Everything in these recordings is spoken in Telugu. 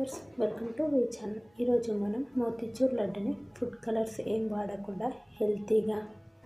వ్యూవర్స్ వెల్కమ్ టు మీ ఛానల్. ఈరోజు మనం మోతిచూర్ లడ్డుని ఫుడ్ కలర్స్ ఏం వాడకుండా హెల్తీగా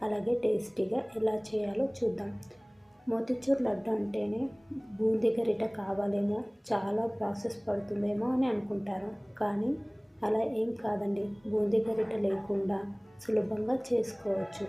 అలాగే టేస్టీగా ఎలా చేయాలో చూద్దాం. మోతిచూర్ లడ్డు అంటేనే బూందీ గరిట కావాలేమో చాలా ప్రాసెస్ పడుతుందేమో అని అనుకుంటారు. కానీ అలా ఏం కాదండి. బూందీ గరిట లేకుండా సులభంగా చేసుకోవచ్చు.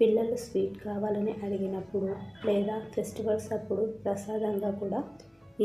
పిల్లలు స్వీట్ కావాలని అడిగినప్పుడు లేదా ఫెస్టివల్స్ అప్పుడు ప్రసాదంగా కూడా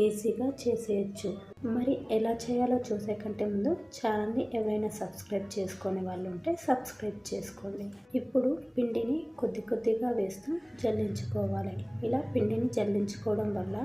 ఈజీగా చేసేయచ్చు. మరి ఎలా చేయాలో చూసే కంటే ముందు ఛానల్ని ఎవరైనా సబ్స్క్రైబ్ చేసుకునే వాళ్ళు ఉంటే సబ్స్క్రైబ్ చేసుకోండి. ఇప్పుడు పిండిని కొద్ది కొద్దిగా వేస్తూ జల్లించుకోవాలి. ఇలా పిండిని జల్లించుకోవడం వల్ల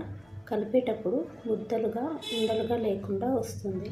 కలిపేటప్పుడు ముద్దలుగా ఉండలుగా లేకుండా వస్తుంది.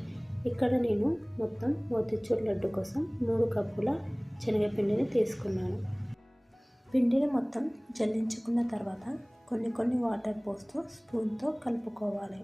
ఇక్కడ నేను మొత్తం మోతిచూర్ లడ్డు కోసం మూడు కప్పుల శనగపిండిని తీసుకున్నాను. పిండిని మొత్తం జల్లించుకున్న తర్వాత కొన్ని కొన్ని వాటర్ పోస్తూ స్పూన్తో కలుపుకోవాలి.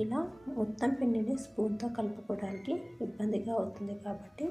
ఇలా మొత్తం పిండిని స్పూన్తో కలుపుకోవడానికి ఇబ్బందిగా అవుతుంది కాబట్టి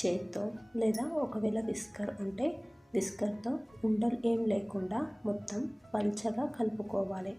చేత్తో లేదా ఒకవేళ విస్కర్ ఉంటే విస్కర్తో ఉండలు ఏం లేకుండా మొత్తం పల్చగా కలుపుకోవాలి.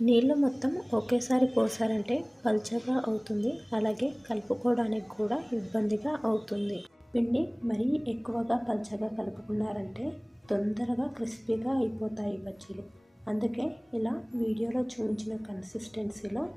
నీళ్ళు మొత్తం ఒకేసారి పోసారంటే పల్చగా అవుతుంది. అలాగే కలుపుకోవడానికి కూడా ఇబ్బందిగా అవుతుంది. పిండి మరీ ఎక్కువగా పల్చగా కలుపుకున్నారంటే తొందరగా క్రిస్పీగా అయిపోతాయి బజ్జీలు. అందుకే ఇలా వీడియోలో చూపించిన కన్సిస్టెన్సీలో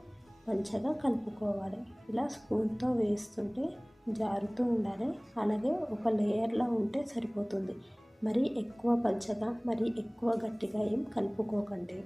మంచిగా కలుపుకోవాలి. ఇలా స్పూన్తో వేస్తుంటే జారుతూ ఉండాలి. అలాగే ఒక లేయర్లో ఉంటే సరిపోతుంది. మరీ ఎక్కువ పల్చగా మరీ ఎక్కువ గట్టిగా ఏం కలుపుకోకండి.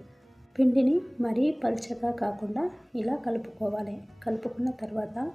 పిండిని మరీ పల్చగా కాకుండా ఇలా కలుపుకోవాలి. కలుపుకున్న తర్వాత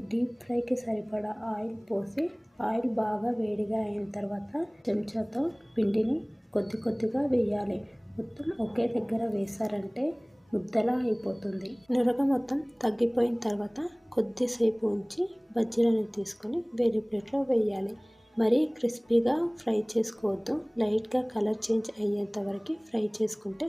డీప్ ఫ్రైకి సరిపడా ఆయిల్ పోసి ఆయిల్ బాగా వేడిగా అయిన తర్వాత చెంచాతో పిండిని కొద్ది కొద్దిగా వేయాలి. మొత్తం ఒకే దగ్గర వేశారంటే ముద్దలా అయిపోతుంది. నురగ మొత్తం తగ్గిపోయిన తర్వాత కొద్దిసేపు ఉంచి బజ్జీలను తీసుకొని వేరే ప్లేట్లో వేయాలి. మరీ క్రిస్పీగా ఫ్రై చేసుకోవద్దు. లైట్గా కలర్ చేంజ్ అయ్యేంత వరకు ఫ్రై చేసుకుంటే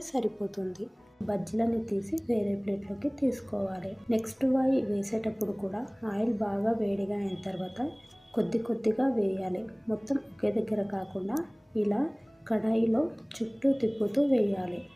సరిపోతుంది. బజ్జీలని తీసి వేరే ప్లేట్లోకి తీసుకోవాలి. నెక్స్ట్ వాయి వేసేటప్పుడు కూడా ఆయిల్ బాగా వేడిగా అయిన తర్వాత కొద్ది కొద్దిగా వేయాలి. మొత్తం ఒకే దగ్గర కాకుండా ఇలా కడాయిలో చుట్టూ తిప్పుతూ వేయాలి.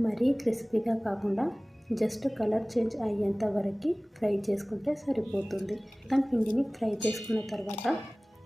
మరీ క్రిస్పీగా కాకుండా జస్ట్ కలర్ చేంజ్ అయ్యేంత వరకు ఫ్రై చేసుకుంటే సరిపోతుంది. చికెన్ పిండిని ఫ్రై చేసుకున్న తర్వాత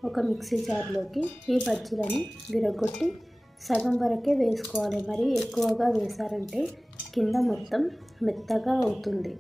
ఒక మిక్సీ జార్లోకి ఈ బజ్జీలని విరగొట్టి సగం వరకే వేసుకోవాలి. మరీ ఎక్కువగా వేసారంటే కింద మొత్తం మెత్తగా అవుతుంది.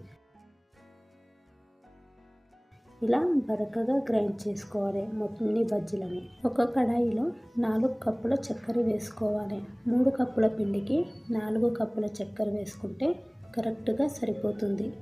ఇలా బరకగా గ్రైండ్ చేసుకోవాలి మొత్తం బజ్జీలని. ఒక కడాయిలో నాలుగు కప్పుల చక్కెర వేసుకోవాలి. మూడు కప్పుల పిండికి నాలుగు కప్పుల చక్కెర వేసుకుంటే కరెక్ట్గా సరిపోతుంది.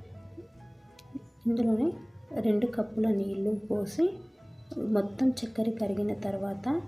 ఇందులోనే రెండు కప్పుల నీళ్ళు పోసి మొత్తం చక్కెర కరిగిన తర్వాత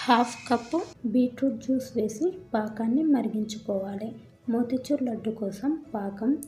హాఫ్ కప్పు బీట్రూట్ జ్యూస్ వేసి పాకాన్ని మరిగించుకోవాలి. మోతిచూర్ లడ్డు కోసం పాకం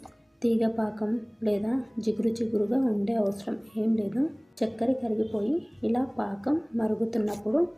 తీగ పాకం లేదా జిగురు జిగురుగా ఉండే అవసరం ఏం లేదు. చక్కెర కరిగిపోయి ఇలా పాకం మరుగుతున్నప్పుడు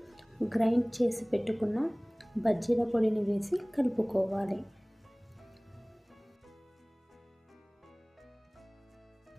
గ్రైండ్ చేసి పెట్టుకున్న బజ్జీల పొడిని వేసి కలుపుకోవాలి.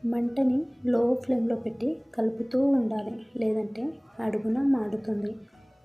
మంటని లో ఫ్లేమ్లో పెట్టి కలుపుతూ ఉండాలి లేదంటే అడుగున మాడుతుంది.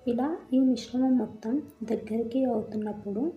ఇలా ఈ మిశ్రమం మొత్తం దగ్గరికి అవుతున్నప్పుడు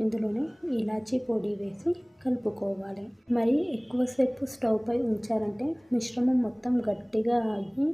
ఇందులోనే ఇలాచీ పొడి వేసి కలుపుకోవాలి. మరి ఎక్కువసేపు స్టవ్ పై ఉంచారంటే మిశ్రమం మొత్తం గట్టిగా ఆగి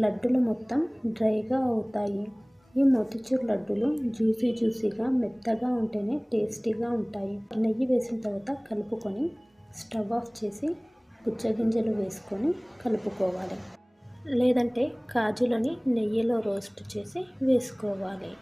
లడ్డులు మొత్తం డ్రైగా అవుతాయి. ఈ మొతిచూర్ లడ్డులు జ్యూసీ జ్యూసీగా మెత్తగా ఉంటేనే టేస్టీగా ఉంటాయి. నెయ్యి వేసిన తర్వాత కలుపుకొని స్టవ్ ఆఫ్ చేసి పుచ్చగింజలు వేసుకొని కలుపుకోవాలి. లేదంటే కాజులని నెయ్యిలో రోస్ట్ చేసి వేసుకోవాలి.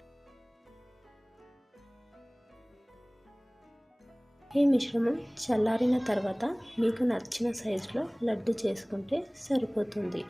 ఈ మిశ్రమం చల్లారిన తర్వాత మీకు నచ్చిన సైజులో లడ్డు చేసుకుంటే సరిపోతుంది.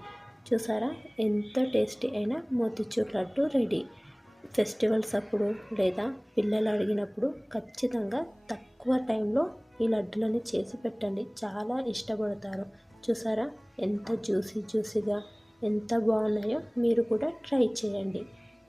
చూసారా? ఎంత టేస్టీ అయినా మోతిచూర్ లడ్డు రెడీ. ఫెస్టివల్స్ అప్పుడు లేదా పిల్లలు అడిగినప్పుడు ఖచ్చితంగా తక్కువ టైంలో ఈ లడ్డులని చేసి పెట్టండి. చాలా ఇష్టపడతారు. చూసారా? ఎంత జ్యూసీ జ్యూసీగా ఎంత బాగున్నాయో మీరు కూడా ట్రై చేయండి.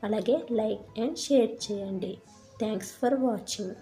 అలాగే లైక్ అండ్ షేర్ చేయండి. Thanks for watching.